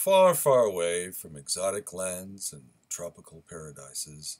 far, far away from exotic lands and tropical paradises,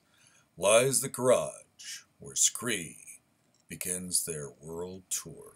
lies the garage where Scree begins their world tour.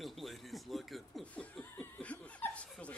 Lady's looking.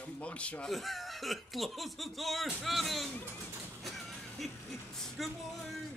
Feels like a mugshot. Close the door, shut him. Good boy.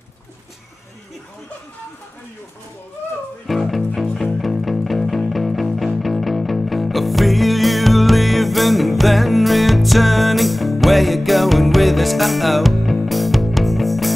I feel you leaving, then returning. Where you going with this? Uh oh.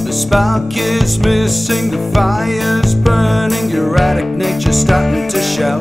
The spark is missing, the fire's burning, erratic nature starting to show.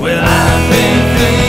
Well, I've been thinking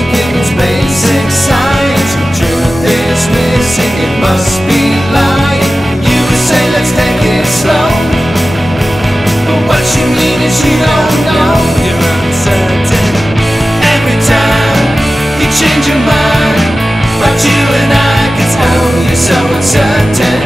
so uncertain.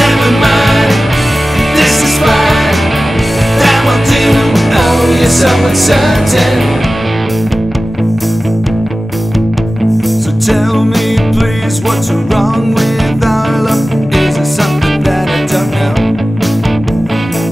Never mind, this is fine. That will do. Oh, you're so uncertain. So tell me, please, what's wrong with our love? Is it something that I don't know?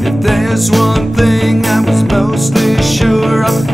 If there's one thing I was mostly sure of,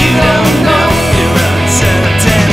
you don't know. Your own certain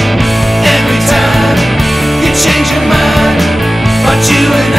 Every time you change your mind But you and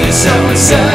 you're so